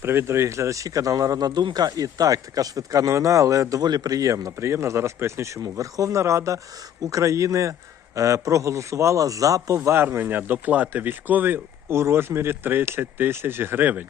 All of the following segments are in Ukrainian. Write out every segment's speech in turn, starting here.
Привіт, дорогі глядачі, канал Народна Думка. І так, така швидка новина, але доволі приємна. Приємна, зараз поясню чому. Верховна Рада України е, проголосувала за повернення доплати військовій у розмірі 30 тисяч гривень.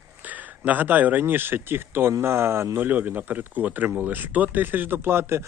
Нагадаю, раніше ті, хто на нульові напередку отримували 100 тисяч доплати,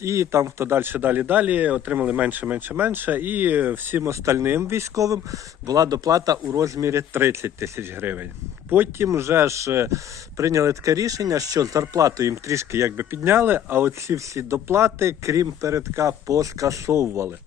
і там, хто далі, далі, далі, отримали менше, менше, менше. І всім остальним військовим була доплата у розмірі 30 тисяч гривень. Потім вже ж е, прийняли таке рішення, що зарплату їм трішки якби підняли, а оці всі доплати, крім передка, поскасовували.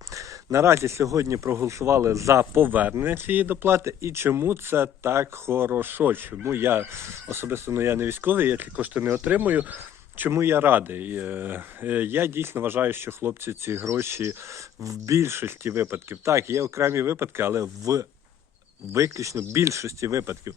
Наразі сьогодні проголосували за повернення цієї доплати. І чому це так хорошо? Чому я особисто ну, я не військовий, я ці кошти не отримую. Чому я радий? Е, е, Я дійсно вважаю, що хлопці ці гроші в більшості випадків. Так, є окремі випадки, але в виключно більшості випадків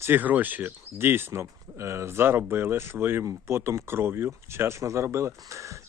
ці гроші дійсно е, заробили своїм потом кров'ю, чесно заробили.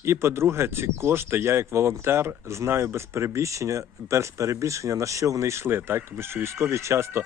І по-друге, ці кошти, я як волонтер знаю без перебільшення, без перебільшення на що вони йшли, так тому що військові часто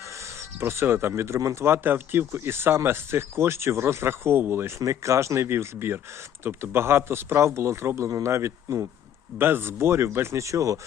просили там відремонтувати автівку, і саме з цих коштів розраховувались. Не кожен вів збір. Тобто багато справ було зроблено навіть ну без зборів, без нічого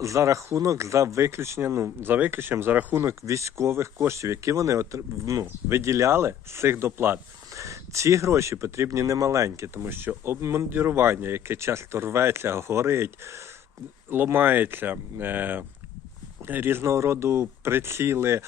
за рахунок за виключення, ну за виключенням за рахунок військових коштів, які вони ну, виділяли з цих доплат. Ці гроші потрібні немаленькі, тому що обмундірування, яке часто рветься, горить, ломається, е, різного роду приціли,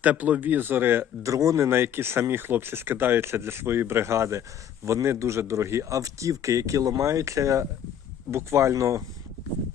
тепловізори, дрони, на які самі хлопці скидаються для своєї бригади, вони дуже дорогі. Автівки, які ламаються буквально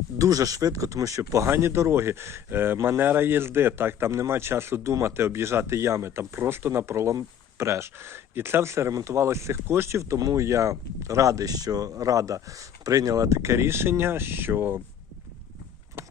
дуже швидко, тому що погані дороги, е, манера їзди, так там нема часу думати, об'їжджати ями, там просто на пролом преш. І це все ремонтувалося цих коштів, тому я радий, що Рада прийняла таке рішення, що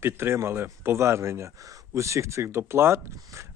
підтримали повернення усіх цих доплат.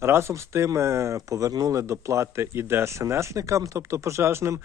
Разом з тим е, повернули доплати і ДСНСникам, тобто пожежним,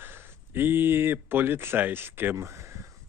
і поліцейським.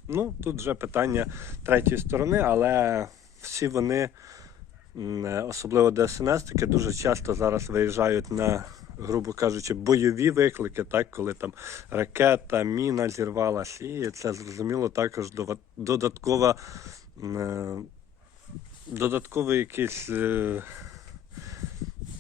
Ну, тут вже питання третьої сторони, але всі вони, особливо ДСНСники, дуже часто зараз виїжджають на, грубо кажучи, бойові виклики, так, коли там ракета, міна зірвалась, і це зрозуміло також додаткова. е, Додаткове якесь е,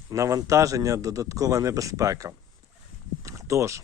навантаження, додаткова небезпека. Тож,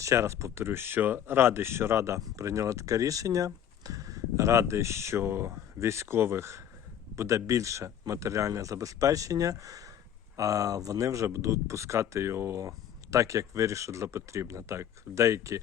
ще раз повторю, що радий, що Рада прийняла таке рішення. Радий, що військових буде більше матеріальне забезпечення, а вони вже будуть пускати його так, як вирішать за потрібне. Так, деякі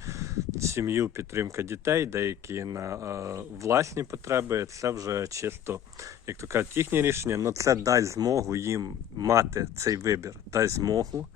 сім'ю, підтримка дітей, деякі на е, власні потреби. Це вже чисто, як то кажуть, їхнє рішення, але це дасть змогу їм мати цей вибір, дасть змогу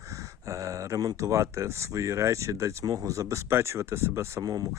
е, ремонтувати свої речі, дасть змогу забезпечувати себе самому.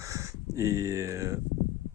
І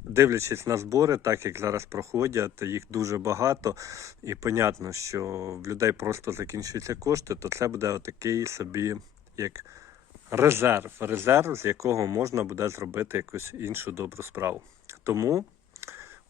дивлячись на збори, так як зараз проходять, їх дуже багато, і понятно, що в людей просто закінчуються кошти, то це буде отакий собі як резерв, резерв, з якого можна буде зробити якусь іншу добру справу. Тому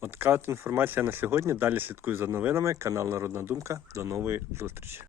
от така от інформація на сьогодні. Далі слідкую за новинами. Канал Народна Думка. До нової зустрічі.